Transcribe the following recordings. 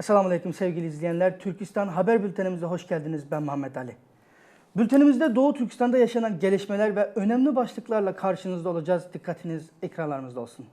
Esselamu Aleyküm sevgili izleyenler. Türkistan Haber Bültenimize hoş geldiniz. Ben Muhammed Ali. Bültenimizde Doğu Türkistan'da yaşanan gelişmeler ve önemli başlıklarla karşınızda olacağız. Dikkatiniz ekranlarımızda olsun.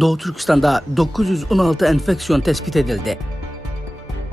Doğu Türkistan'da 916 enfeksiyon tespit edildi.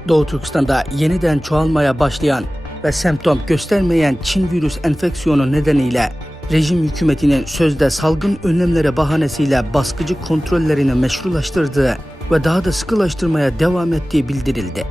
Doğu Türkistan'da yeniden çoğalmaya başlayan ve semptom göstermeyen Çin virüs enfeksiyonu nedeniyle rejim hükümetinin sözde salgın önlemleri bahanesiyle baskıcı kontrollerini meşrulaştırdığı ve daha da sıkılaştırmaya devam ettiği bildirildi.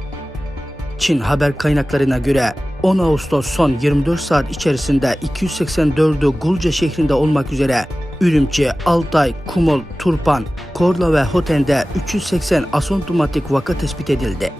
Çin haber kaynaklarına göre 10 Ağustos son 24 saat içerisinde 284'ü Gulca şehrinde olmak üzere Ürümçi, Altay, Kumul, Turpan, Korla ve Hoten'de 380 asomptomatik vaka tespit edildi.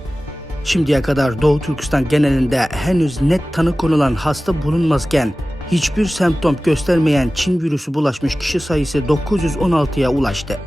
Şimdiye kadar Doğu Türkistan genelinde henüz net tanı konulan hasta bulunmazken hiçbir semptom göstermeyen Çin virüsü bulaşmış kişi sayısı 916'ya ulaştı.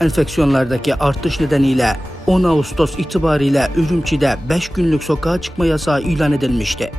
Enfeksiyonlardaki artış nedeniyle 10 Ağustos itibariyle Ürümçi'de 5 günlük sokağa çıkma yasağı ilan edilmişti.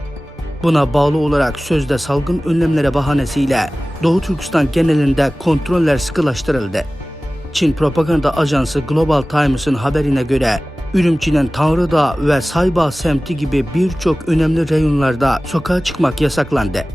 Buna bağlı olarak sözde salgın önlemleri bahanesiyle Doğu Türkistan genelinde kontroller sıkılaştırıldı. Çin propaganda ajansı Global Times'ın haberine göre Ürümçi'nin Tanrıdağ ve Sayba semti gibi birçok önemli reyonlarda sokağa çıkmak yasaklandı.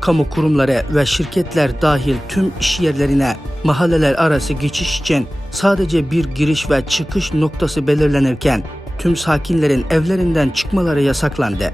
Kamu kurumları ve şirketler dahil tüm iş yerlerine mahalleler arası geçiş için sadece bir giriş ve çıkış noktası belirlenirken tüm sakinlerin evlerinden çıkmaları yasaklandı.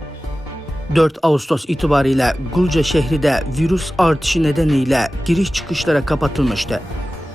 4 Ağustos itibariyle Gulca şehri de virüs artışı nedeniyle giriş çıkışlara kapatılmıştı.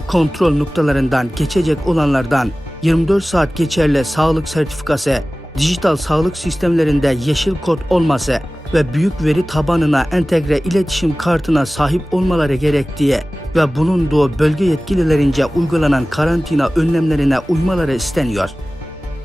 Kontrol noktalarından geçecek olanlardan 24 saat geçerli sağlık sertifikası, dijital sağlık sistemlerinde yeşil kod olması ve büyük veri tabanına entegre iletişim kartına sahip olmaları gerektiği ve bulunduğu bölge yetkililerince uygulanan karantina önlemlerine uymaları isteniyor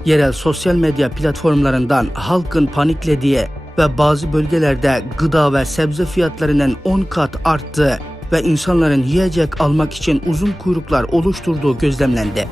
yerel sosyal medya platformlarından halkın paniklediği ve bazı bölgelerde gıda ve sebze fiyatlarının 10 kat arttığı ve insanların yiyecek almak için uzun kuyruklar oluşturduğu gözlemlendi.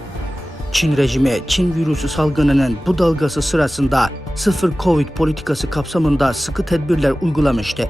Çin rejimi, Çin virüsü salgınının bu dalgası sırasında sıfır Covid politikası kapsamında sıkı tedbirler uygulamıştı.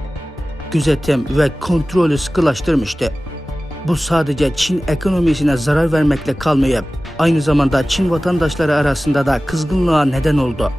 Gözetim ve kontrolü sıkılaştırmıştı. Bu sadece Çin ekonomisine zarar vermekle kalmayıp aynı zamanda Çin vatandaşları arasında da kızgınlığa neden oldu.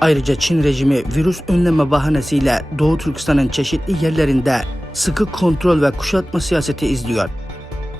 Ayrıca Çin rejimi virüs önleme bahanesiyle Doğu Türkistan'ın çeşitli yerlerinde sıkı kontrol ve kuşatma siyaseti izliyor.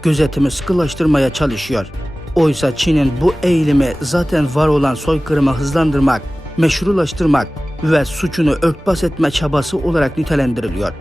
Gözetimi sıkılaştırmaya çalışıyor. Oysa Çin'in bu eğilimi zaten var olan soykırımı hızlandırmak, meşrulaştırmak ve suçunu örtbas etme çabası olarak nitelendiriliyor.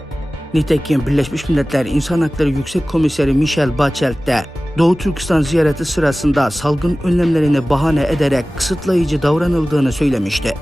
Nitekim Birleşmiş Milletler İnsan Hakları Yüksek Komiseri Michel Bachelet de Doğu Türkistan ziyareti sırasında salgın önlemlerini bahane ederek kısıtlayıcı davranıldığını söylemişti.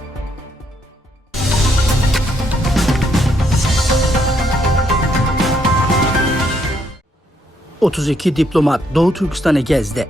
...32 diplomat Doğu Türkistan'ı gezdi.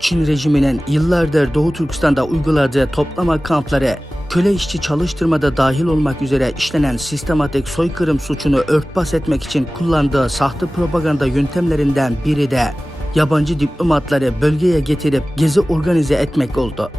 Çin rejiminin yıllardır Doğu Türkistan'da uyguladığı toplama kampları, köle işçi çalıştırmada dahil olmak üzere işlenen sistematik soykırım suçunu örtbas etmek için kullandığı sahte propaganda yöntemlerinden biri de yabancı diplomatları bölgeye getirip gezi organize etmek oldu.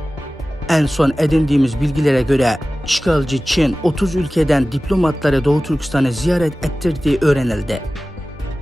En son edindiğimiz bilgilere göre işgalci Çin 30 ülkeden diplomatları Doğu Türkistan'ı ziyaret ettirdiği öğrenildi.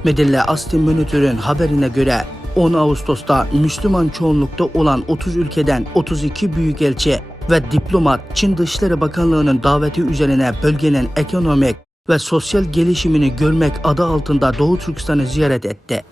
Medelle Astin Monitor'un haberine göre 10 Ağustos'ta Müslüman çoğunlukta olan 30 ülkeden 32 büyükelçi ve diplomat Çin Dışişleri Bakanlığı'nın daveti üzerine bölgenin ekonomik ve sosyal gelişimini görmek adı altında Doğu Türkistan'ı ziyaret etti.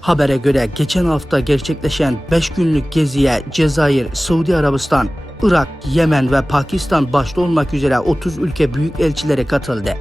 Habere göre geçen hafta gerçekleşen 5 günlük geziye Cezayir, Suudi Arabistan, Irak, Yemen ve Pakistan başta olmak üzere 30 ülke büyük elçileri katıldı.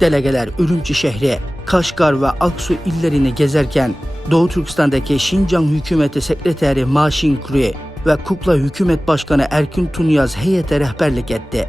Delegeler Ürümçi şehri, Kaşgar ve Aksu illerini gezerken Doğu Türkistan'daki Şincan Hükümeti Sekreteri Ma Xingkui ve Kukla Hükümet Başkanı Erkin Tunyaz heyete rehberlik etti.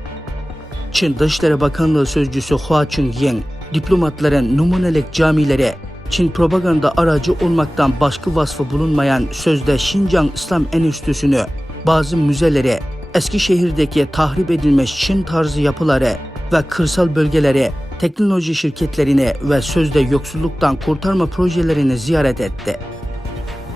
Çin Dışişleri Bakanlığı Sözcüsü Hua Chunying, diplomatların numunelik camileri, Çin propaganda aracı olmaktan başka vasfı bulunmayan sözde Şincan İslam Enstitüsü'nü, bazı müzeleri, Eskişehir'deki tahrip edilmiş Çin tarzı yapıları ve kırsal bölgeleri, teknoloji şirketlerini ve sözde yoksulluktan kurtarma projelerini ziyaret etti.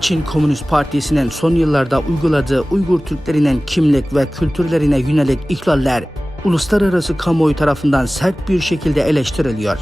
Çin Komünist Partisi'nin son yıllarda uyguladığı Uygur Türklerinin kimlik ve kültürlerine yönelik ihlaller uluslararası kamuoyu tarafından sert bir şekilde eleştiriliyor.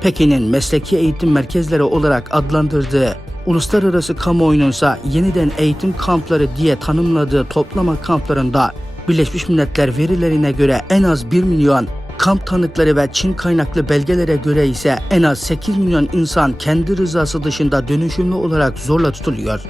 Pekin'in mesleki eğitim merkezleri olarak adlandırdığı uluslararası kamuoyununsa yeniden eğitim kampları diye tanımladığı toplama kamplarında Birleşmiş Milletler verilerine göre en az 1 milyon, kamp tanıkları ve Çin kaynaklı belgelere göre ise en az 8 milyon insan kendi rızası dışında dönüşümlü olarak zorla tutuluyor.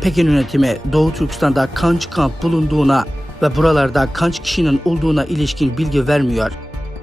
Pekin yönetimi Doğu Türkistan'da kanç kamp bulunduğuna ve buralarda kanç kişinin olduğuna ilişkin bilgi vermiyor.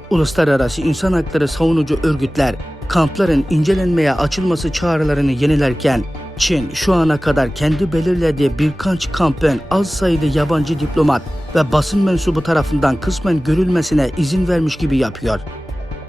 Uluslararası insan hakları savunucu örgütler kampların incelenmeye açılması çağrılarını yenilerken Çin şu ana kadar kendi belirlediği birkaç kampın az sayıda yabancı diplomat ve basın mensubu tarafından kısmen görülmesine izin vermiş gibi yapıyor.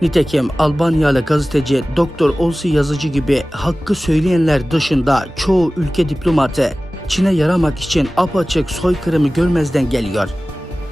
Nitekim Albanyalı gazeteci Doktor Olsi yazıcı gibi hakkı söyleyenler dışında çoğu ülke diplomatı Çin'e yaramak için apaçık soykırımı görmezden geliyor.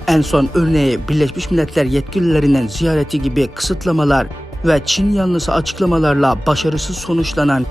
En son örneği Birleşmiş Milletler yetkililerinin ziyareti gibi kısıtlamalar ve Çin yanlısı açıklamalarla başarısız sonuçlanan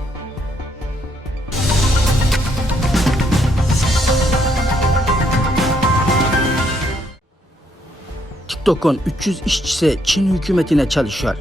TikTok'un 300 işçisi Çin hükümetine çalışıyor.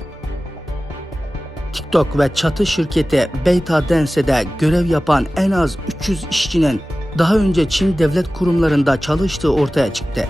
TikTok ve çatı şirketi Beta Dance'de görev yapan en az 300 işçinin daha önce Çin devlet kurumlarında çalıştığı ortaya çıktı.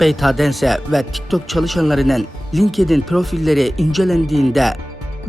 Beta Dance ve TikTok çalışanlarının LinkedIn profilleri incelendiğinde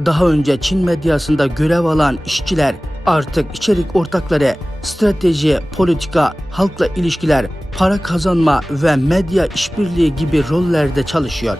daha önce Çin medyasında görev alan işçiler artık içerik ortakları, strateji, politika, halkla ilişkiler, para kazanma ve medya işbirliği gibi rollerde çalışıyor.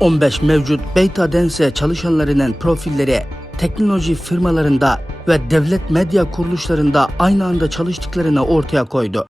15 mevcut Beta Dance çalışanlarının profilleri teknoloji firmalarında ve devlet medya kuruluşlarında aynı anda çalıştıklarını ortaya koydu.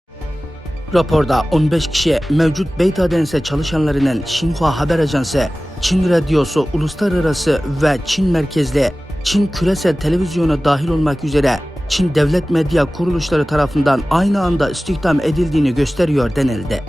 Raporda 15 kişi mevcut Beta Dance çalışanlarının Xinhua Haber Ajansı, Çin Radyosu Uluslararası ve Çin merkezli Çin Küresel Televizyonu dahil olmak üzere Çin devlet medya kuruluşları tarafından aynı anda istihdam edildiğini gösteriyor denildi.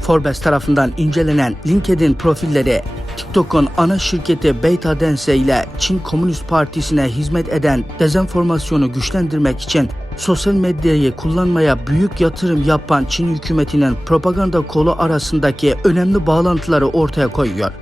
Forbes tarafından incelenen LinkedIn profilleri TikTok'un ana şirketi Beta Dance ile Çin Komünist Partisi'ne hizmet eden dezenformasyonu güçlendirmek için sosyal medyayı kullanmaya büyük yatırım yapan Çin hükümetinin propaganda kolu arasındaki önemli bağlantıları ortaya koyuyor.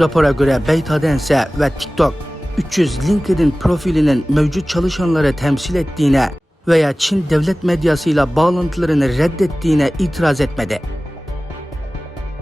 Rapora göre Beta Dance ve TikTok 300 LinkedIn profilinin mevcut çalışanları temsil ettiğine veya Çin devlet medyasıyla bağlantılarını reddettiğine itiraz etmedi.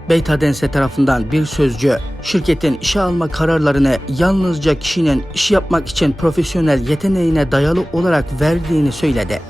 Beytadense tarafından bir sözcü, şirketin işe alma kararlarını yalnızca kişinin iş yapmak için profesyonel yeteneğine dayalı olarak verdiğini söyledi.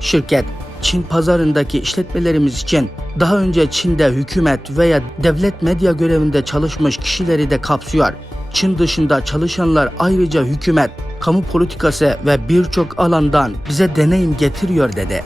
Şirket, Çin pazarındaki işletmelerimiz için daha önce Çin'de hükümet veya devlet medya görevinde çalışmış kişileri de kapsıyor. Çin dışında çalışanlar ayrıca hükümet, kamu politikası ve birçok alandan bize deneyim getiriyor dedi.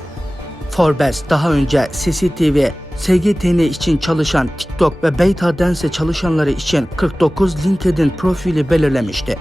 Forbes daha önce CCTV, SGTN için çalışan TikTok ve Beta Dance çalışanları için 49 LinkedIn profili belirlemişti.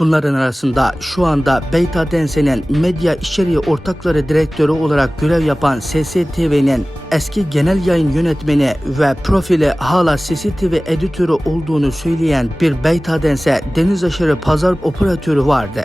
Bunların arasında şu anda Beta Dance'nin medya içeriği ortakları direktörü olarak görev yapan SCTV'nin eski genel yayın yönetmeni ve profili hala CCTV editörü olduğunu söyleyen bir Beta Dance deniz aşırı pazar operatörü vardı.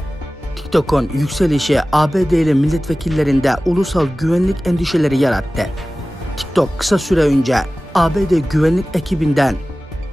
TikTok'un yükselişi ABD'li milletvekillerinde ulusal güvenlik endişeleri yarattı. TikTok kısa süre önce ABD güvenlik ekibinden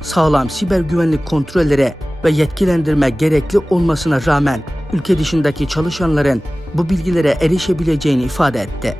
sağlam siber güvenlik kontrolleri ve yetkilendirme gerekli olmasına rağmen ülke dışındaki çalışanların bu bilgilere erişebileceğini ifade etti.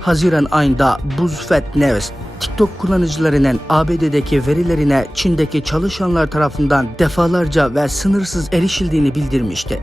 Haziran ayında BuzzFeed News, TikTok kullanıcılarının ABD'deki verilerine Çin'deki çalışanlar tarafından defalarca ve sınırsız erişildiğini bildirmişti.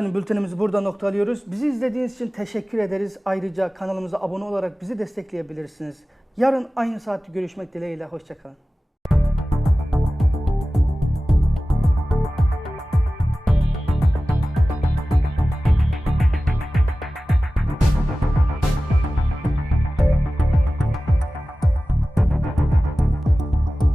Efendim bültenimizi burada noktalıyoruz. Bizi izlediğiniz için teşekkür ederiz. Ayrıca kanalımıza abone olarak bizi destekleyebilirsiniz. Yarın aynı saatte görüşmek dileğiyle. Hoşçakalın.